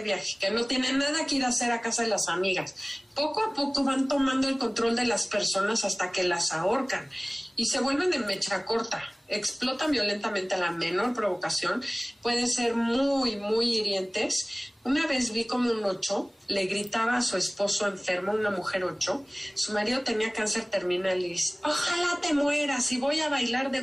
viaje, que no tiene nada que ir a hacer a casa de las amigas. Poco a poco van tomando el control de las personas hasta que las ahorcan y se vuelven de mecha corta explotan violentamente a la menor provocación, pueden ser muy, muy hirientes. Una vez vi como un ocho le gritaba a su esposo enfermo, una mujer ocho, su marido tenía cáncer terminal y dice, ojalá te mueras y voy a bailar de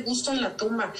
gusto en la tumba.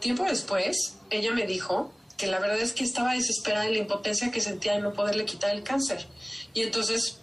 Tiempo después, ella me dijo que la verdad es que estaba desesperada en la impotencia que sentía de no poderle quitar el cáncer. Y entonces,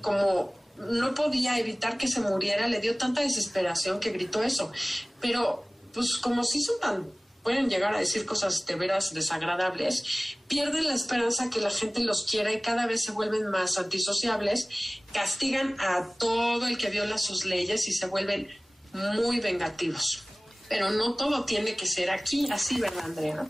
como no podía evitar que se muriera, le dio tanta desesperación que gritó eso. Pero pues como si son tan, pueden llegar a decir cosas de veras desagradables, pierden la esperanza que la gente los quiera y cada vez se vuelven más antisociables, castigan a todo el que viola sus leyes y se vuelven muy vengativos. Pero no todo tiene que ser aquí, así, ¿verdad, Andrea?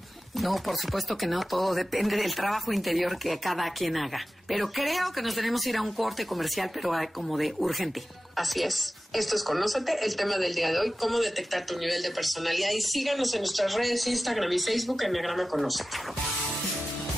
No, por supuesto que no, todo depende del trabajo interior que cada quien haga. Pero creo que nos tenemos que ir a un corte comercial, pero como de urgente. Así es. Esto es Conócete, el tema del día de hoy, cómo detectar tu nivel de personalidad. Y síganos en nuestras redes, Instagram y Facebook, Enneagrama Conócete.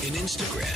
En Instagram,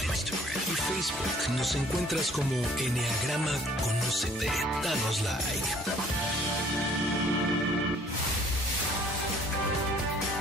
y Facebook nos encuentras como Enneagrama Conócete. Danos like.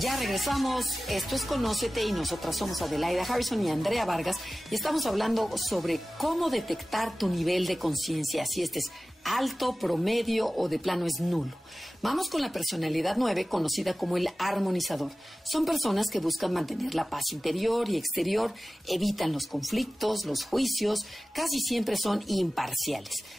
Ya regresamos. Esto es Conócete y nosotras somos Adelaida Harrison y Andrea Vargas y estamos hablando sobre cómo detectar tu nivel de conciencia. Si este es alto, promedio o de plano es nulo. Vamos con la personalidad 9, conocida como el armonizador. Son personas que buscan mantener la paz interior y exterior, evitan los conflictos, los juicios, casi siempre son imparciales,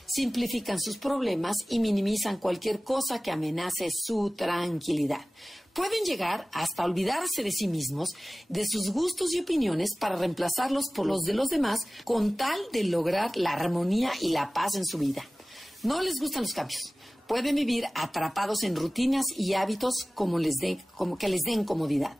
simplifican sus problemas y minimizan cualquier cosa que amenace su tranquilidad pueden llegar hasta olvidarse de sí mismos, de sus gustos y opiniones para reemplazarlos por los de los demás con tal de lograr la armonía y la paz en su vida. No les gustan los cambios. Pueden vivir atrapados en rutinas y hábitos como, les como que les den comodidad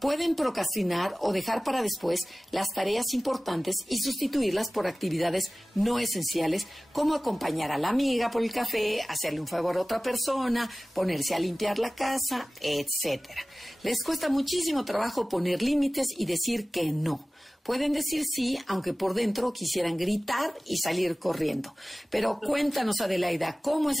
pueden procrastinar o dejar para después las tareas importantes y sustituirlas por actividades no esenciales como acompañar a la amiga por el café, hacerle un favor a otra persona, ponerse a limpiar la casa, etcétera. Les cuesta muchísimo trabajo poner límites y decir que no. Pueden decir sí, aunque por dentro quisieran gritar y salir corriendo. Pero cuéntanos, Adelaida, ¿cómo es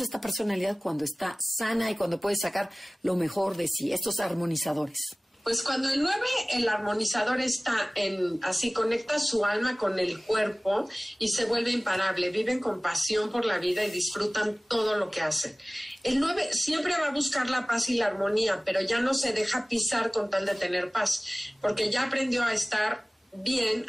esta personalidad cuando está sana y cuando puede sacar lo mejor de sí, estos armonizadores? Pues cuando el 9, el armonizador está en, así conecta su alma con el cuerpo y se vuelve imparable, viven con pasión por la vida y disfrutan todo lo que hacen. El 9 siempre va a buscar la paz y la armonía, pero ya no se deja pisar con tal de tener paz, porque ya aprendió a estar bien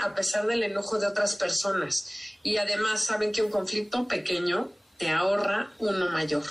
a pesar del enojo de otras personas. Y además saben que un conflicto pequeño te ahorra uno mayor.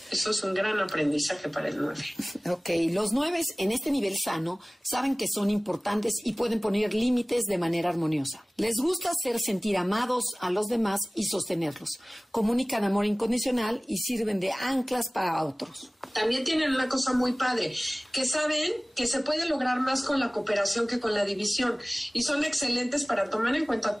Eso es un gran aprendizaje para el 9. Ok, los 9 en este nivel sano saben que son importantes y pueden poner límites de manera armoniosa. Les gusta hacer sentir amados a los demás y sostenerlos. Comunican amor incondicional y sirven de anclas para otros. También tienen una cosa muy padre, que saben que se puede lograr más con la cooperación que con la división y son excelentes para tomar en cuenta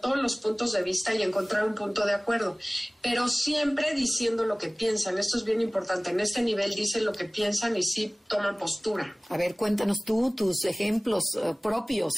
todos los puntos de vista y encontrar un punto de acuerdo, pero siempre diciendo lo que piensan. Esto es bien importante. En este nivel dicen lo que piensan y sí toman postura. A ver, cuéntanos tú tus ejemplos eh, propios,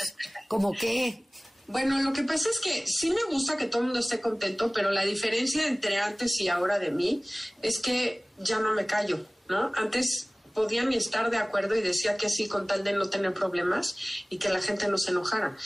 como qué, bueno, lo que pasa es que sí me gusta que todo el mundo esté contento, pero la diferencia entre antes y ahora de mí es que ya no me callo, ¿no? Antes podía ni estar de acuerdo y decía que sí con tal de no tener problemas y que la gente no se enojara.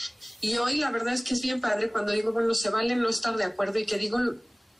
Y hoy la verdad es que es bien padre cuando digo, bueno, se vale no estar de acuerdo y que digo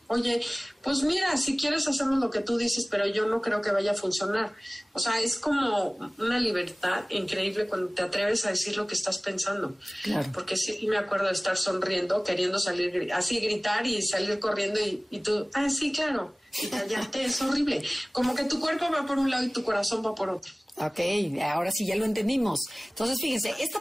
oye, pues mira, si quieres hacemos lo que tú dices, pero yo no creo que vaya a funcionar. O sea, es como una libertad increíble cuando te atreves a decir lo que estás pensando. Claro. Porque sí me acuerdo de estar sonriendo, queriendo salir, así gritar y salir corriendo y, y tú, ah, sí, claro, y callarte, es horrible. Como que tu cuerpo va por un lado y tu corazón va por otro. Ok, ahora sí ya lo entendimos. Entonces, fíjense, esta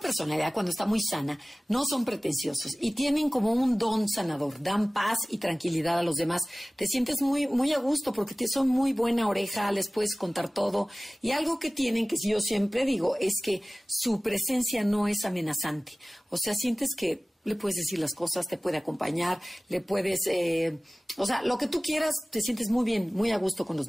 personalidad cuando está muy sana no son pretenciosos y tienen como un don sanador, dan paz y tranquilidad a los demás. Te sientes muy, muy a gusto porque te son muy buena oreja, les puedes contar todo. Y algo que tienen, que yo siempre digo, es que su presencia no es amenazante. O sea, sientes que le puedes decir las cosas, te puede acompañar, le puedes, eh, o sea, lo que tú quieras, te sientes muy bien, muy a gusto con los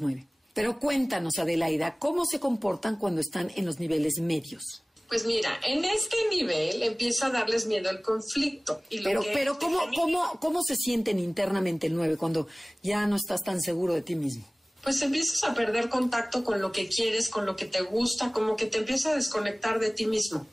nueve. Pero cuéntanos, Adelaida, ¿cómo se comportan cuando están en los niveles medios? Pues mira, en este nivel empieza a darles miedo el conflicto. Y pero, pero ¿cómo, ¿cómo, ¿cómo se sienten internamente el 9 cuando ya no estás tan seguro de ti mismo? Pues empiezas a perder contacto con lo que quieres, con lo que te gusta, como que te empieza a desconectar de ti mismo.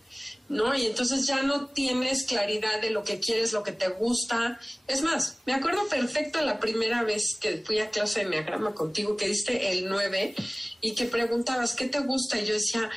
¿No? Y entonces ya no tienes claridad de lo que quieres, lo que te gusta. Es más, me acuerdo perfecto la primera vez que fui a clase de Enneagrama contigo, que diste el 9 y que preguntabas, ¿qué te gusta? Y yo decía,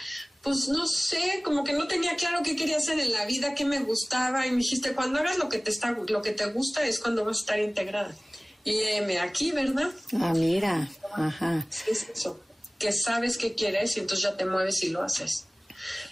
pues no sé, como que no tenía claro qué quería hacer en la vida, qué me gustaba. Y me dijiste, cuando hagas lo que te, está, lo que te gusta es cuando vas a estar integrada. Y me aquí, ¿verdad? Ah, mira, ajá. Es eso, que sabes qué quieres y entonces ya te mueves y lo haces.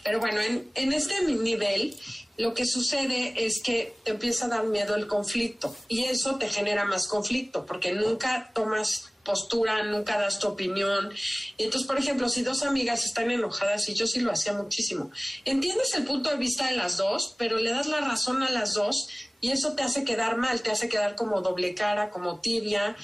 Pero bueno, en, en este nivel lo que sucede es que te empieza a dar miedo el conflicto y eso te genera más conflicto porque nunca tomas postura, nunca das tu opinión. Y entonces, por ejemplo, si dos amigas están enojadas, y yo sí lo hacía muchísimo, entiendes el punto de vista de las dos, pero le das la razón a las dos y eso te hace quedar mal, te hace quedar como doble cara, como tibia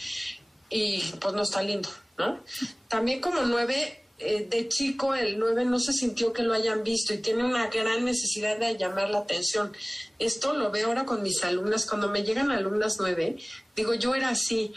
y pues no está lindo, ¿no? También como nueve eh, de chico el 9 no se sintió que lo hayan visto y tiene una gran necesidad de llamar la atención. Esto lo veo ahora con mis alumnas. Cuando me llegan alumnas 9, digo, yo era así.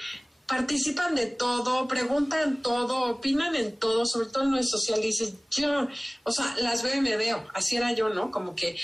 Participan de todo, preguntan todo, opinan en todo, sobre todo en lo social. Dices, yo, o sea, las veo y me veo. Así era yo, ¿no? Como que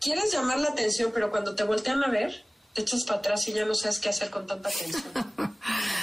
quieres llamar la atención, pero cuando te voltean a ver, te echas para atrás y ya no sabes qué hacer con tanta tensión.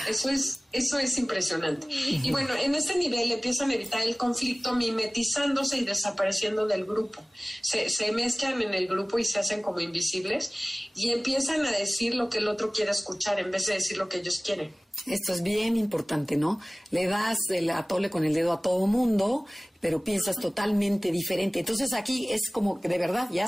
Eso es, eso es impresionante. Y bueno, en ese nivel empiezan a evitar el conflicto mimetizándose y desapareciendo del grupo. Se, se mezclan en el grupo y se hacen como invisibles y empiezan a decir lo que el otro quiere escuchar en vez de decir lo que ellos quieren. Esto es bien importante, ¿no? Le das el atole con el dedo a todo mundo, pero piensas totalmente diferente. Entonces aquí es como que de verdad ya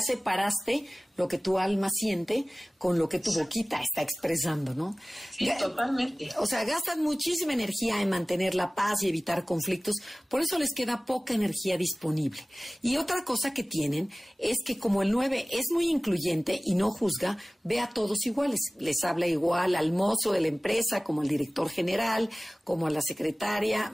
separaste lo que tu alma siente con lo que tu boquita está expresando, ¿no? Sí, totalmente. O sea, gastan muchísima energía en mantener la paz y evitar conflictos, por eso les queda poca energía disponible. Y otra cosa que tienen es que como el 9 es muy incluyente y no juzga, ve a todos iguales. Les habla igual al mozo de la empresa, como al director general, como a la secretaria,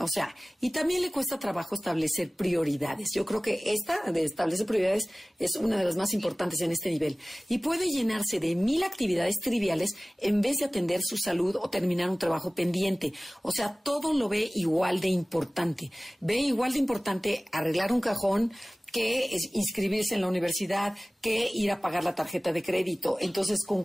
o sea, y también le cuesta trabajo establecer prioridades. Yo creo que esta de establecer prioridades es una de las más importantes en este nivel y puede llenarse de mil actividades triviales en vez de atender su salud o terminar un trabajo pendiente. O sea, todo lo ve igual de importante. Ve igual de importante arreglar un cajón, que inscribirse en la universidad, que ir a pagar la tarjeta de crédito. Entonces, ¿con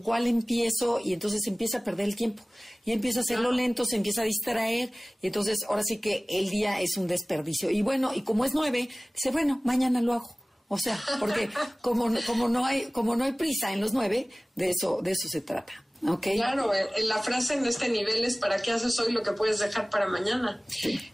cuál empiezo? Y entonces empieza a perder el tiempo. Y empieza a hacerlo lento, se empieza a distraer. Y entonces, ahora sí que el día es un desperdicio. Y bueno, y como es nueve, dice, bueno, mañana lo hago. O sea, porque como, como, no hay, como no hay prisa en los nueve, de eso, de eso se trata. Claro, eh, la frase en este nivel es ¿para qué haces hoy lo que puedes dejar para mañana?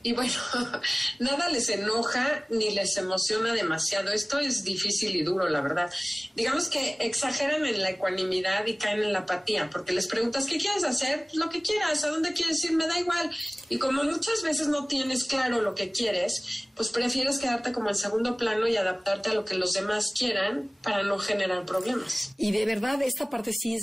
Y bueno, nada les enoja ni les emociona demasiado. Esto es difícil y duro, la verdad. Digamos que exageran en la ecuanimidad y caen en la apatía, porque les preguntas ¿qué quieres hacer? Lo que quieras, ¿a dónde quieres ir? Me da igual. Y como muchas veces no tienes claro lo que quieres, pues prefieres quedarte como en segundo plano y adaptarte a lo que los demás quieran para no generar problemas. Y de verdad, esta parte sí es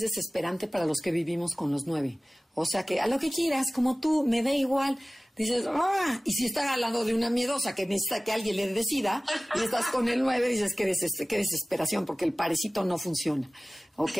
desesperante para los que vivimos con los nueve. O sea que a lo que quieras, como tú, me da igual. Dices, ah, y si estás al lado de una miedosa que necesita que alguien le decida, y estás con el nueve, dices, qué, qué desesperación, porque el parecito no funciona. ¿ok?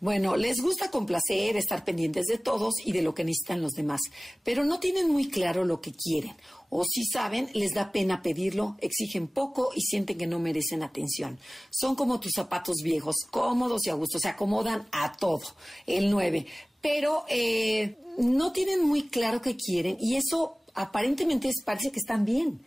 Bueno, les gusta complacer, estar pendientes de todos y de lo que necesitan los demás, pero no tienen muy claro lo que quieren. O si saben, les da pena pedirlo, exigen poco y sienten que no merecen atención. Son como tus zapatos viejos, cómodos y a gusto, se acomodan a todo. El 9. Pero eh, no tienen muy claro qué quieren y eso aparentemente parece que están bien.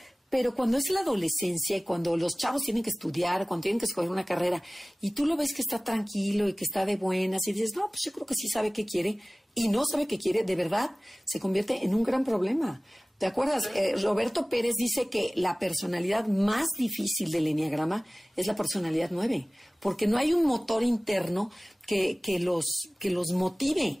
Pero cuando es la adolescencia y cuando los chavos tienen que estudiar, cuando tienen que escoger una carrera, y tú lo ves que está tranquilo y que está de buenas, y dices, no, pues yo creo que sí sabe qué quiere, y no sabe qué quiere, de verdad, se convierte en un gran problema. ¿Te acuerdas? Eh, Roberto Pérez dice que la personalidad más difícil del enneagrama es la personalidad 9, porque no hay un motor interno que, que, los, que los motive,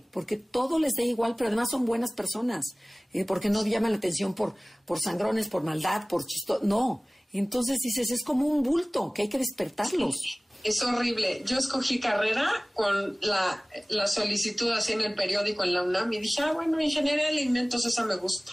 porque todo les da igual, pero además son buenas personas, eh, porque no llaman la atención por, por sangrones, por maldad, por chisto, no. Entonces dices, es como un bulto, que hay que despertarlos. Es horrible. Yo escogí carrera con la, la solicitud así en el periódico en la UNAM y dije, ah, bueno, ingeniería de alimentos, esa me gusta.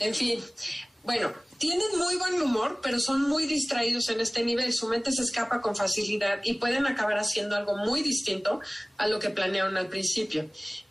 En fin, bueno, tienen muy buen humor, pero son muy distraídos en este nivel. Su mente se escapa con facilidad y pueden acabar haciendo algo muy distinto a lo que planearon al principio.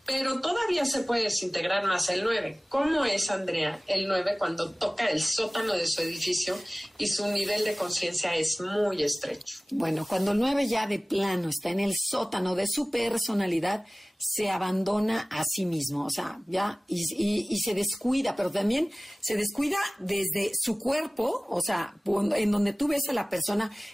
Pero todavía se puede desintegrar más el 9. ¿Cómo es, Andrea, el 9 cuando toca el sótano de su edificio y su nivel de conciencia es muy estrecho? Bueno, cuando el 9 ya de plano está en el sótano de su personalidad, se abandona a sí mismo, o sea, ya, y, se descuida, pero también se descuida desde su cuerpo, o sea, en donde tú ves a la persona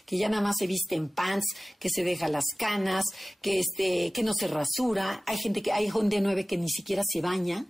que ya nada más se viste en pants, que se deja las canas, que este, que no se rasura, hay gente que, hay de nueve que ni siquiera se baña,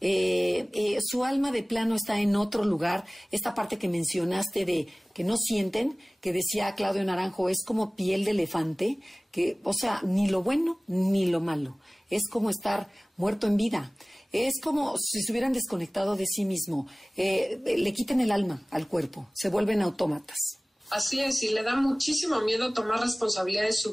eh, eh, su alma de plano está en otro lugar. Esta parte que mencionaste de que no sienten, que decía Claudio Naranjo, es como piel de elefante, que, o sea, ni lo bueno ni lo malo es como estar muerto en vida. Es como si se hubieran desconectado de sí mismo. Eh, le quiten el alma al cuerpo, se vuelven autómatas. Así es, y le da muchísimo miedo tomar responsabilidad de su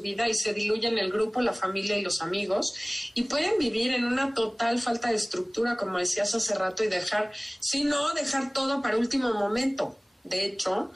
vida y se diluye en el grupo, la familia y los amigos y pueden vivir en una total falta de estructura, como decías hace rato, y dejar, si no, dejar todo para último momento. De hecho,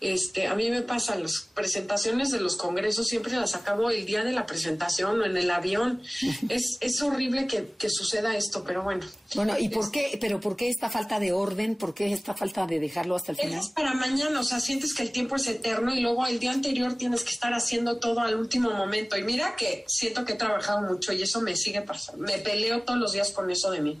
Este, a mí me pasa, las presentaciones de los congresos siempre las acabo el día de la presentación o en el avión. es, es horrible que, que suceda esto, pero bueno. Bueno, ¿y por qué? ¿Pero por qué esta falta de orden? ¿Por qué esta falta de dejarlo hasta el final? Es para mañana, o sea, sientes que el tiempo es eterno y luego el día anterior tienes que estar haciendo todo al último momento. Y mira que siento que he trabajado mucho y eso me sigue pasando. Me peleo todos los días con eso de mí.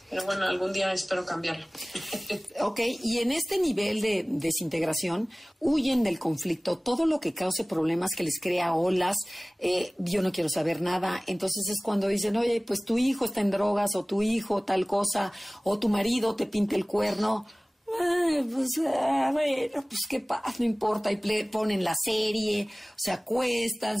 Pero bueno, algún día espero cambiarlo. ok, y en este nivel de desintegración, huyen del conflicto, todo lo que cause problemas, que les crea olas, eh, yo no quiero saber nada. Entonces es cuando dicen, oye, pues tu hijo está en drogas, o tu hijo tal cosa, o tu marido te pinta el cuerno. pues, ah, bueno, pues qué pasa, no importa, y ponen la serie, se acuestan,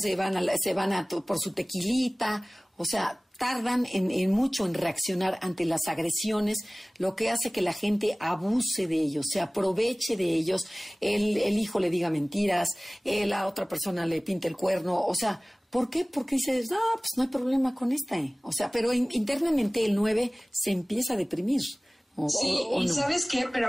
se van, a, se van a, por su tequilita, o sea, tardan en, mucho en reaccionar ante las agresiones, lo que hace que la gente abuse de ellos, se aproveche de ellos, el, el hijo le diga mentiras, eh, la otra persona le pinte el cuerno, o sea, ¿por qué? Porque dices, ah, pues no hay problema con esta, eh". o sea, pero internamente el 9 se empieza a deprimir. sí, y sabes qué, pero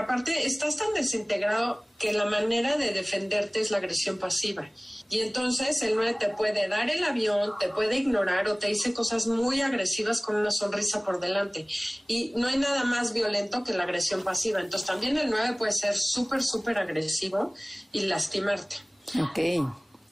aparte estás tan desintegrado que la manera de defenderte es la agresión pasiva. Y entonces el 9 te puede dar el avión, te puede ignorar o te dice cosas muy agresivas con una sonrisa por delante. Y no hay nada más violento que la agresión pasiva. Entonces también el 9 puede ser súper, súper agresivo y lastimarte. Ok.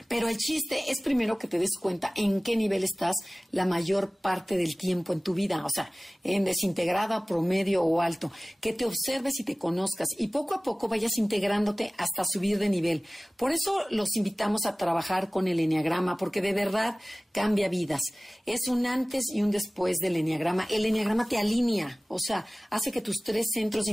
Pero el chiste es primero que te des cuenta en qué nivel estás la mayor parte del tiempo en tu vida, o sea, en desintegrada, promedio o alto, que te observes y te conozcas y poco a poco vayas integrándote hasta subir de nivel. Por eso los invitamos a trabajar con el Enneagrama, porque de verdad cambia vidas. Es un antes y un después del Enneagrama. El Enneagrama te alinea, o sea, hace que tus tres centros de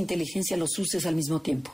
inteligencia los uses al mismo tiempo.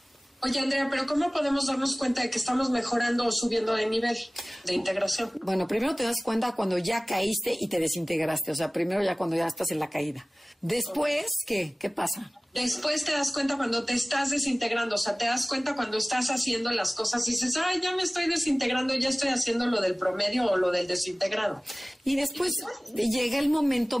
Oye, Andrea, pero ¿cómo podemos darnos cuenta de que estamos mejorando o subiendo de nivel de integración? Bueno, primero te das cuenta cuando ya caíste y te desintegraste, o sea, primero ya cuando ya estás en la caída. Después, ¿qué? ¿Qué pasa? Después te das cuenta cuando te estás desintegrando, o sea, te das cuenta cuando estás haciendo las cosas y dices, ay, ya me estoy desintegrando, ya estoy haciendo lo del promedio o lo del desintegrado. Y después llega el momento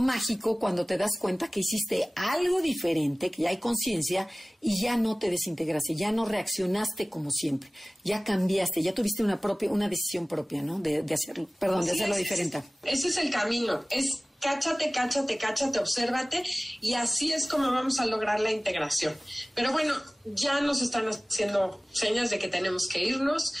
mágico cuando te das cuenta que hiciste algo diferente, que ya hay conciencia y ya no te desintegraste, ya no reaccionaste como siempre, ya cambiaste, ya tuviste una propia, una decisión propia, ¿no? De, hacerlo, perdón, de hacerlo diferente. ese es el camino, es cáchate, cáchate, cáchate, obsérvate y así es como vamos a lograr la integración. Pero bueno, ya nos están haciendo señas de que tenemos que irnos.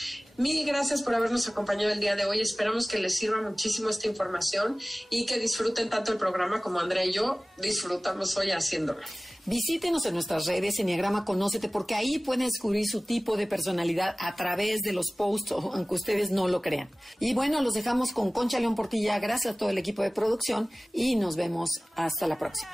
Mil gracias por habernos acompañado el día de hoy. Esperamos que les sirva muchísimo esta información y que disfruten tanto el programa como Andrea y yo disfrutamos hoy haciéndolo. Visítenos en nuestras redes, Enneagrama Conócete, porque ahí pueden descubrir su tipo de personalidad a través de los posts, aunque ustedes no lo crean. Y bueno, los dejamos con Concha León Portilla, gracias a todo el equipo de producción y nos vemos hasta la próxima.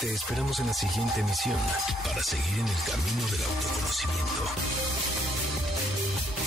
Te esperamos en la siguiente emisión para seguir en el camino del autoconocimiento.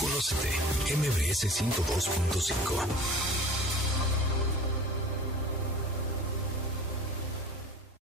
Conócete, MBS 102.5.